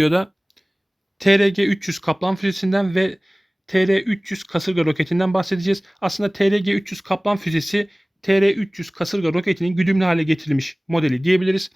videoda TRG-300 Kaplan füzesinden ve TR-300 kasırga roketinden bahsedeceğiz. Aslında TRG-300 Kaplan füzesi TR-300 kasırga roketinin güdümlü hale getirilmiş modeli diyebiliriz.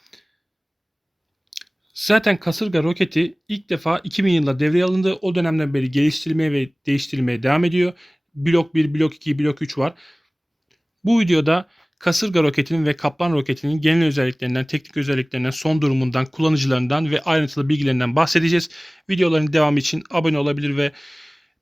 Zaten kasırga roketi ilk defa 2000 yılında devreye alındı. O dönemden beri geliştirilmeye ve değiştirilmeye devam ediyor. Blok 1, blok 2, blok 3 var. Bu videoda kasırga roketinin ve kaplan roketinin genel özelliklerinden, teknik özelliklerinden, son durumundan, kullanıcılarından ve ayrıntılı bilgilerinden bahsedeceğiz. Videoların devamı için abone olabilir ve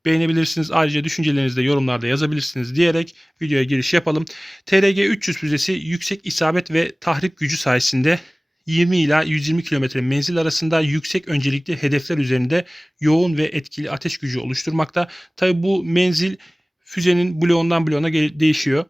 beğenebilirsiniz. Ayrıca düşüncelerinizi de yorumlarda yazabilirsiniz diyerek videoya giriş yapalım. TRG 300 füzesi yüksek isabet ve tahrip gücü sayesinde 20 ila 120 km menzil arasında yüksek öncelikli hedefler üzerinde yoğun ve etkili ateş gücü oluşturmakta. Tabi bu menzil füzenin bloğundan bloğuna değişiyor.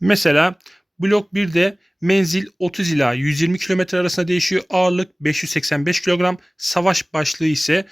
Mesela blok 1'de menzil 30 ila 120 km arasında değişiyor. Ağırlık 585 kilogram. Savaş başlığı ise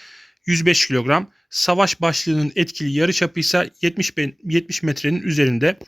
105 kilogram. Savaş başlığının etkili yarıçapı ise 70, ben- 70 metrenin üzerinde.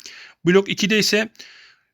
Blok 2'de ise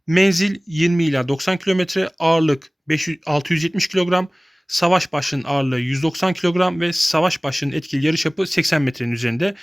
menzil 20 ila 90 kilometre, ağırlık 500 670 kilogram, savaş başlığının ağırlığı 190 kilogram ve savaş başlığının etkili yarıçapı 80 metrenin üzerinde.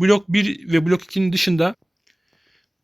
Blok 1 ve blok 2'nin dışında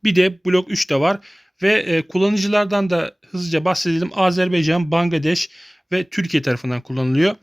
bir de blok 3 de var ve e, kullanıcılardan da hızlıca bahsedelim. Azerbaycan, Bangladeş ve Türkiye tarafından kullanılıyor.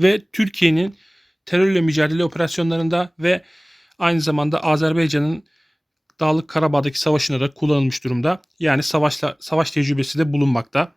Ve Türkiye'nin terörle mücadele operasyonlarında ve aynı zamanda Azerbaycan'ın Dağlık Karabağ'daki savaşında da kullanılmış durumda. Yani savaşla, savaş tecrübesi de bulunmakta.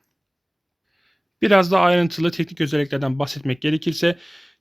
Biraz daha ayrıntılı teknik özelliklerden bahsetmek gerekirse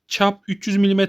çap 300 mm,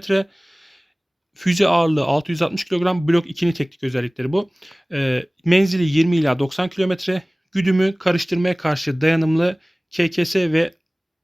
füze ağırlığı 660 kilogram, blok 2'nin teknik özellikleri bu. Ee, menzili 20 ila 90 kilometre, güdümü karıştırmaya karşı dayanımlı KKS ve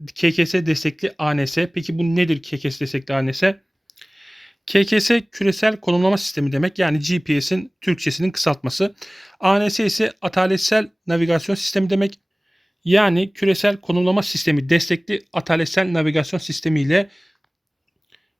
KKS destekli ANS. Peki bu nedir KKS destekli ANS? KKS küresel konumlama sistemi demek yani GPS'in Türkçesinin kısaltması. ANS ise ataletsel navigasyon sistemi demek. Yani küresel konumlama sistemi destekli ataletsel navigasyon sistemi ile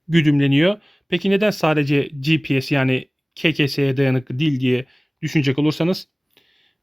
güdümleniyor. Peki neden sadece GPS yani KKS'ye dayanıklı değil diye düşünecek olursanız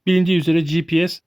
bilindiği üzere GPS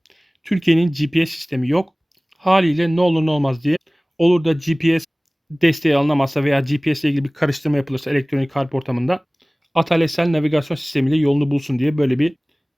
Türkiye'nin GPS sistemi yok. Haliyle ne olur ne olmaz diye olur da GPS desteği alınamazsa veya GPS ile ilgili bir karıştırma yapılırsa elektronik harp ortamında ataletsel navigasyon sistemiyle yolunu bulsun diye böyle bir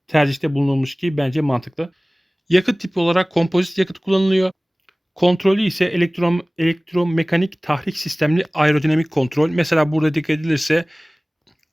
tercihte bulunulmuş ki bence mantıklı. Yakıt tipi olarak kompozit yakıt kullanılıyor. Kontrolü ise elektron, elektromekanik tahrik sistemli aerodinamik kontrol. Mesela burada dikkat edilirse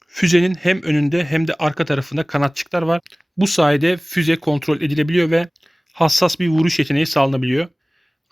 füzenin hem önünde hem de arka tarafında kanatçıklar var. Bu sayede füze kontrol edilebiliyor ve hassas bir vuruş yeteneği sağlanabiliyor.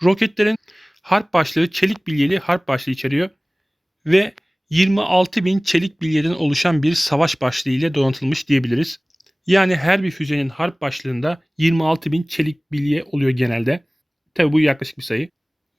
Roketlerin harp başlığı çelik bilyeli harp başlığı içeriyor ve 26.000 çelik bilyeden oluşan bir savaş başlığı ile donatılmış diyebiliriz. Yani her bir füzenin harp başlığında 26.000 çelik bilye oluyor genelde. Tabi bu yaklaşık bir sayı.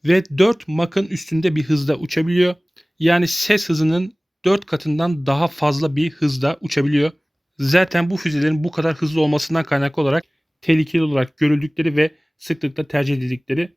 Ve 4 Mach'ın üstünde bir hızda uçabiliyor. Yani ses hızının 4 katından daha fazla bir hızda uçabiliyor. Zaten bu füzelerin bu kadar hızlı olmasından kaynaklı olarak tehlikeli olarak görüldükleri ve sıklıkla tercih edildikleri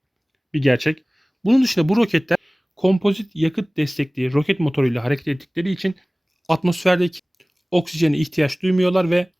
bir gerçek. Bunun dışında bu roketler kompozit yakıt destekli roket motoruyla hareket ettikleri için atmosferdeki oksijene ihtiyaç duymuyorlar ve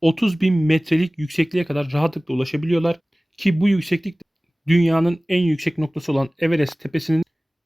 30 bin metrelik yüksekliğe kadar rahatlıkla ulaşabiliyorlar. Ki bu yükseklik dünyanın en yüksek noktası olan Everest tepesinin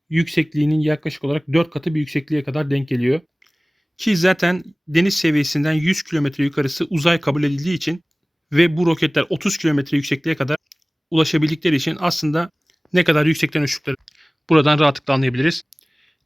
yüksekliğinin yaklaşık olarak 4 katı bir yüksekliğe kadar denk geliyor. Ki zaten deniz seviyesinden 100 kilometre yukarısı uzay kabul edildiği için ve bu roketler 30 kilometre yüksekliğe kadar ulaşabildikleri için aslında ne kadar yüksekten uçtukları buradan rahatlıkla anlayabiliriz.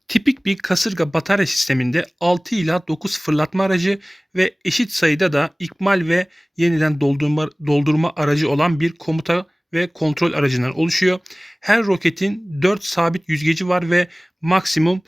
Tipik bir kasırga batarya sisteminde 6 ila 9 fırlatma aracı ve eşit sayıda da ikmal ve yeniden doldurma, doldurma aracı olan bir komuta ve kontrol aracından oluşuyor. Her roketin 4 sabit yüzgeci var ve maksimum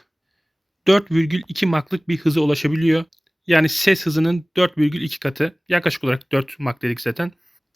4,2 Mach'lık bir hıza ulaşabiliyor. Yani ses hızının 4,2 katı. Yaklaşık olarak 4 Mach dedik zaten.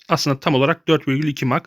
Aslında tam olarak 4,2 Mach.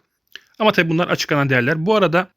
Ama tabi bunlar açıklanan değerler. Bu arada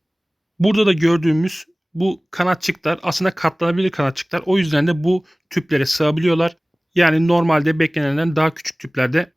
burada da gördüğümüz bu kanatçıklar aslında katlanabilir kanatçıklar. O yüzden de bu tüplere sığabiliyorlar. Yani normalde beklenenden daha küçük tüplerde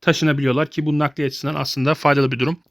taşınabiliyorlar ki bu nakliye açısından aslında faydalı bir durum.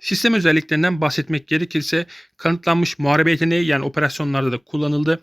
Sistem özelliklerinden bahsetmek gerekirse kanıtlanmış muharebe yeteneği yani operasyonlarda da kullanıldı.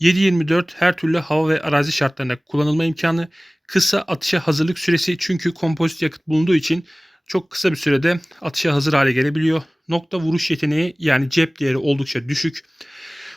7-24 her türlü hava ve arazi şartlarında kullanılma imkanı, kısa atışa hazırlık süresi çünkü kompozit yakıt bulunduğu için çok kısa bir sürede atışa hazır hale gelebiliyor. Nokta vuruş yeteneği yani cep değeri oldukça düşük.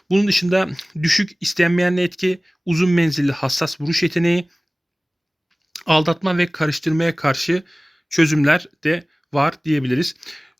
Bunun dışında düşük istenmeyen etki, uzun menzilli hassas vuruş yeteneği, aldatma ve karıştırmaya karşı çözümler de var diyebiliriz.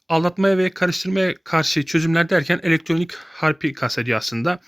Aldatmaya ve karıştırmaya karşı çözümler derken elektronik harpi kastediyor aslında.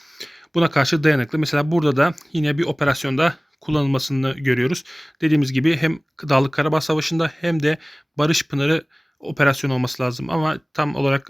Buna karşı dayanıklı. Mesela burada da yine bir operasyonda kullanılmasını görüyoruz. Dediğimiz gibi hem Dağlık Karabağ Savaşı'nda hem de Barış Pınarı operasyon olması lazım. Ama tam olarak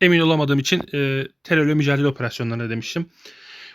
emin olamadığım için e, terörle mücadele operasyonlarına demiştim.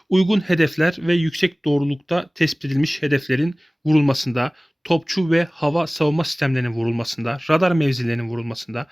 Uygun hedefler ve yüksek doğrulukta tespit edilmiş hedeflerin vurulmasında, topçu ve hava savunma sistemlerinin vurulmasında, radar mevzilerinin vurulmasında,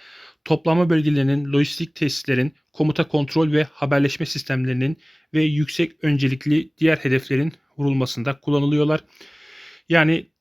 toplama bölgelerinin, lojistik tesislerin, komuta kontrol ve haberleşme sistemlerinin ve yüksek öncelikli diğer hedeflerin vurulmasında kullanılıyorlar. Yani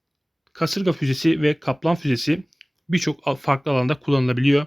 kasırga füzesi ve kaplan füzesi birçok farklı alanda kullanılabiliyor.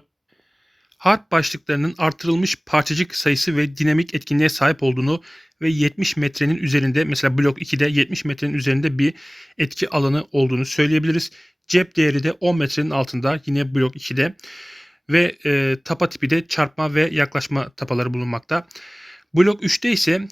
Harp başlıklarının artırılmış parçacık sayısı ve dinamik etkinliğe sahip olduğunu ve 70 metrenin üzerinde mesela blok 2'de 70 metrenin üzerinde bir etki alanı olduğunu söyleyebiliriz. Cep değeri de 10 metrenin altında yine blok 2'de ve e, tapa tipi de çarpma ve yaklaşma tapaları bulunmakta. Blok 3'te ise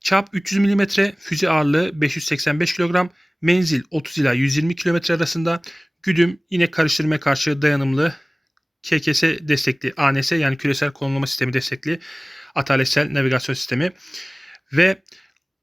çap 300 mm, füze ağırlığı 585 kilogram, menzil 30 ila 120 kilometre arasında, güdüm yine karıştırmaya karşı dayanımlı KKS destekli ANS yani küresel konumlama sistemi destekli ataletsel navigasyon sistemi ve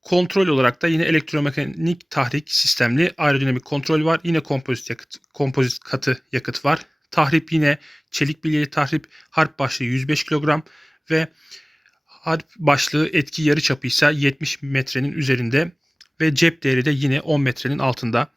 kontrol olarak da yine elektromekanik tahrik sistemli aerodinamik kontrol var. Yine kompozit yakıt, kompozit katı yakıt var. Tahrip yine çelik bilyeli tahrip harp başlığı 105 kilogram ve harp başlığı etki yarı çapı ise 70 metrenin üzerinde ve cep değeri de yine 10 metrenin altında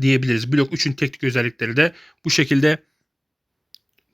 diyebiliriz. Blok 3'ün teknik özellikleri de bu şekilde.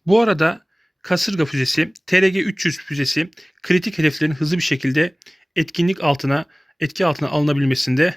Bu arada kasırga füzesi, TRG-300 füzesi kritik hedeflerin hızlı bir şekilde etkinlik altına, etki altına alınabilmesinde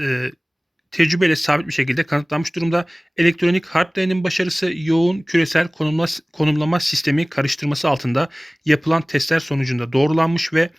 e, tecrübeyle sabit bir şekilde kanıtlanmış durumda. Elektronik harp dayanım başarısı yoğun küresel konumla, konumlama sistemi karıştırması altında yapılan testler sonucunda doğrulanmış ve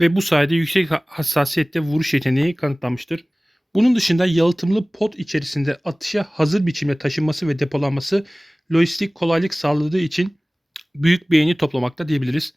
ve bu sayede yüksek hassasiyette vuruş yeteneği kanıtlanmıştır. Bunun dışında yalıtımlı pot içerisinde atışa hazır biçimde taşınması ve depolanması lojistik kolaylık sağladığı için büyük beğeni toplamakta diyebiliriz.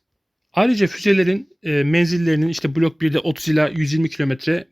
Ayrıca füzelerin e, menzillerinin işte blok 1'de 30 ila 120 km,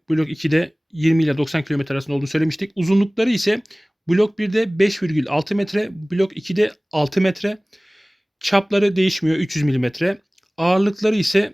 blok 2'de 20 ila 90 km arasında olduğunu söylemiştik. Uzunlukları ise blok 1'de 5,6 metre, blok 2'de 6 metre. Çapları değişmiyor 300 mm. Ağırlıkları ise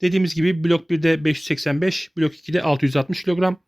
dediğimiz gibi blok 1'de 585, blok 2'de 660 kilogram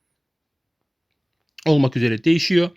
olmak üzere değişiyor.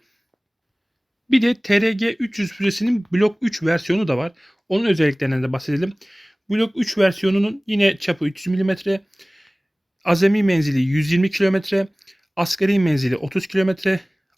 Bir de TRG 300 füzesinin blok 3 versiyonu da var. Onun özelliklerinden de bahsedelim. Blok 3 versiyonunun yine çapı 300 mm, azami menzili 120 km, asgari menzili 30 km,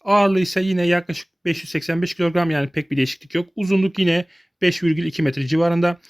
ağırlığı ise yine yaklaşık 585 kilogram yani pek bir değişiklik yok. Uzunluk yine 5,2 metre civarında.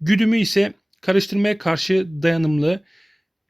Güdümü ise karıştırmaya karşı dayanımlı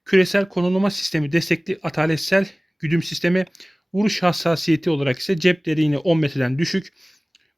küresel konumlama sistemi destekli ataletsel güdüm sistemi vuruş hassasiyeti olarak ise cepleri yine 10 metreden düşük.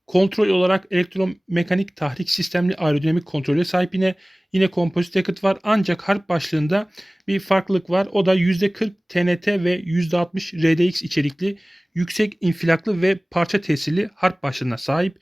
Kontrol olarak elektromekanik tahrik sistemli aerodinamik kontrole sahip yine yine kompozit yakıt var. Ancak harp başlığında bir farklılık var. O da %40 TNT ve %60 RDX içerikli yüksek infilaklı ve parça tesirli harp başlığına sahip.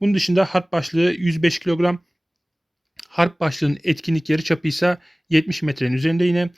Bunun dışında harp başlığı 105 kilogram. Harp başlığının etkinlik yarı çapı ise 70 metrenin üzerinde yine.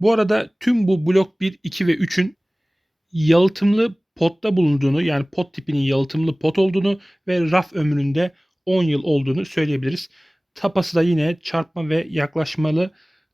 Bu arada tüm bu blok 1, 2 ve 3'ün yalıtımlı potta bulunduğunu yani pot tipinin yalıtımlı pot olduğunu ve raf ömründe 10 yıl olduğunu söyleyebiliriz. Tapası da yine çarpma ve yaklaşmalı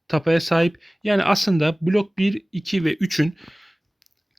tapaya sahip. Yani aslında blok 1, 2 ve 3'ün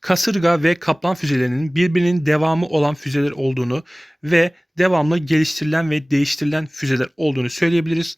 kasırga ve kaplan füzelerinin birbirinin devamı olan füzeler olduğunu ve devamlı geliştirilen ve değiştirilen füzeler olduğunu söyleyebiliriz.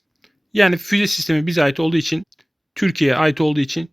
Yani füze sistemi bize ait olduğu için, Türkiye'ye ait olduğu için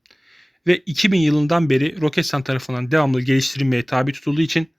ve 2000 yılından beri Roketsan tarafından devamlı geliştirilmeye tabi tutulduğu için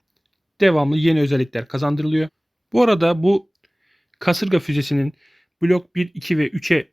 devamlı yeni özellikler kazandırılıyor. Bu arada bu kasırga füzesinin blok 1, 2 ve 3'e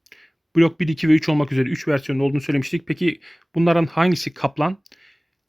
blok 1, 2 ve 3 olmak üzere 3 versiyonu olduğunu söylemiştik. Peki bunların hangisi Kaplan?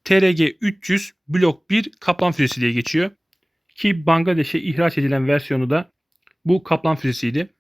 TRG 300 blok 1 Kaplan füzesi diye geçiyor. Ki Bangladeş'e ihraç edilen versiyonu da bu Kaplan füzesiydi.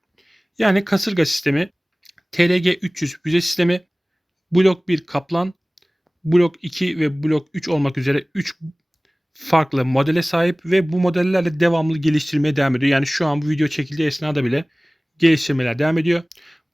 Yani kasırga sistemi TRG 300 füze sistemi blok 1 Kaplan blok 2 ve blok 3 olmak üzere 3 farklı modele sahip ve bu modellerle devamlı geliştirmeye devam ediyor. Yani şu an bu video çekildiği esnada bile geliştirmeler devam ediyor.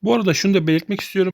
Bu arada şunu da belirtmek istiyorum.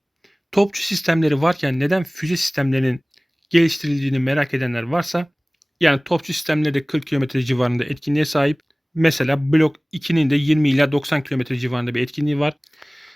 Topçu sistemleri varken neden füze sistemlerinin geliştirildiğini merak edenler varsa yani topçu sistemleri de 40 km civarında etkinliğe sahip. Mesela blok 2'nin de 20 ila 90 km civarında bir etkinliği var.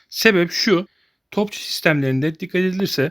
Sebep şu. Topçu sistemlerinde dikkat edilirse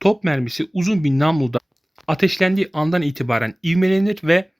top mermisi uzun bir namluda ateşlendiği andan itibaren ivmelenir ve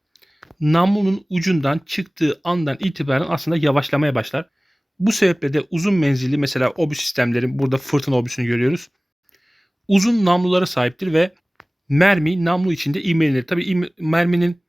namlunun ucundan çıktığı andan itibaren aslında yavaşlamaya başlar. Bu sebeple de uzun menzilli mesela obüs sistemlerin burada fırtına obüsünü görüyoruz. Uzun namlulara sahiptir ve mermi namlu içinde ivmelenir. Tabi merminin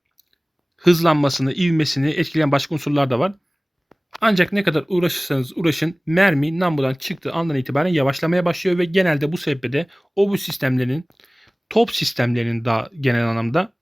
hızlanmasını, ivmesini etkileyen başka unsurlar da var. Ancak ne kadar uğraşırsanız uğraşın mermi namludan çıktığı andan itibaren yavaşlamaya başlıyor ve genelde bu sebeple obüs sistemlerinin top sistemlerinin daha genel anlamda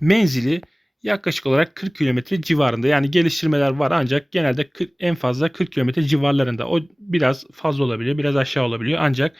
menzili yaklaşık olarak 40 km civarında. Yani geliştirmeler var ancak genelde 40 en fazla 40 km civarlarında. O biraz fazla olabiliyor, biraz aşağı olabiliyor ancak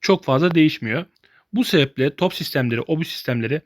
çok fazla değişmiyor. Bu sebeple top sistemleri, obüs sistemleri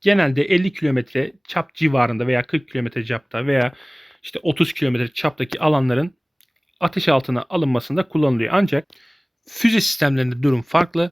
genelde 50 kilometre çap civarında veya 40 kilometre çapta veya işte 30 kilometre çaptaki alanların ateş altına alınmasında kullanılıyor. Ancak füze sistemlerinde durum farklı.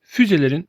Füzelerin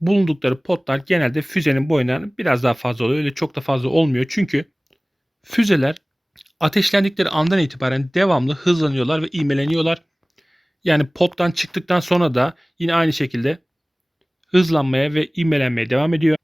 bulundukları potlar genelde füzenin boyundan biraz daha fazla oluyor. Öyle çok da fazla olmuyor. Çünkü füzeler ateşlendikleri andan itibaren devamlı hızlanıyorlar ve ivmeleniyorlar. Yani pottan çıktıktan sonra da yine aynı şekilde hızlanmaya ve ivmelenmeye devam ediyor.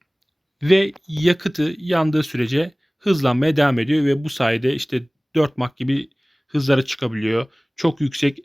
Ve yakıtı yandığı sürece hızlanmaya devam ediyor ve bu sayede işte 4 Mach gibi hızlara çıkabiliyor. Çok yüksek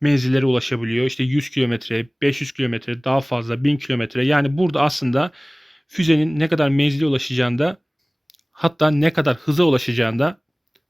menzillere ulaşabiliyor. İşte 100 kilometre, 500 kilometre, daha fazla 1000 kilometre. Yani burada aslında füzenin ne kadar menzile ulaşacağında hatta ne kadar hıza ulaşacağında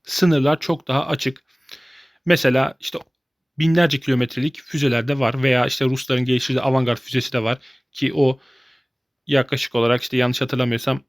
sınırlar çok daha açık. Mesela işte binlerce kilometrelik füzeler de var veya işte Rusların geliştirdiği avantgard füzesi de var ki o yaklaşık olarak işte yanlış hatırlamıyorsam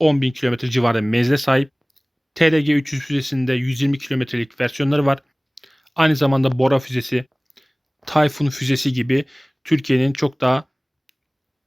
10.000 kilometre civarında menzile sahip. TRG-300 füzesinde 120 kilometrelik versiyonları var. Aynı zamanda Bora füzesi, Tayfun füzesi gibi Türkiye'nin çok daha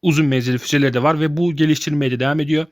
uzun menzilli füzeleri de var ve bu geliştirmeye de devam ediyor.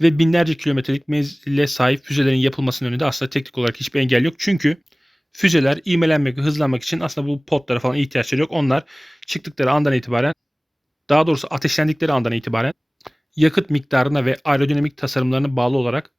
Ve binlerce kilometrelik menzile sahip füzelerin yapılmasının önünde aslında teknik olarak hiçbir engel yok. Çünkü füzeler ivmelenmek ve hızlanmak için aslında bu potlara falan ihtiyaçları yok. Onlar çıktıkları andan itibaren daha doğrusu ateşlendikleri andan itibaren yakıt miktarına ve aerodinamik tasarımlarına bağlı olarak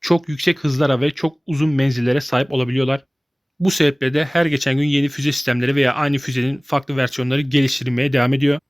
çok yüksek hızlara ve çok uzun menzillere sahip olabiliyorlar. Bu sebeple de her geçen gün yeni füze sistemleri veya aynı füzenin farklı versiyonları geliştirilmeye devam ediyor.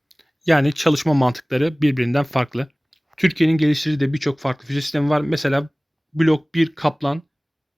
Yani çalışma mantıkları birbirinden farklı. Türkiye'nin geliştirdiği de birçok farklı füze sistemi var. Mesela Blok 1 Kaplan,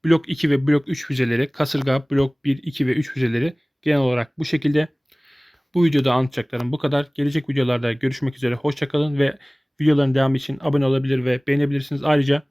Blok 2 ve Blok 3 füzeleri, Kasırga, Blok 1, 2 ve 3 füzeleri genel olarak bu şekilde. Bu videoda anlatacaklarım bu kadar. Gelecek videolarda görüşmek üzere. Hoşçakalın ve videoların devamı için abone olabilir ve beğenebilirsiniz. Ayrıca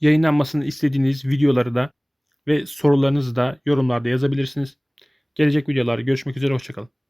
yayınlanmasını istediğiniz videoları da ve sorularınızı da yorumlarda yazabilirsiniz. Gelecek videolarda görüşmek üzere. Hoşçakalın.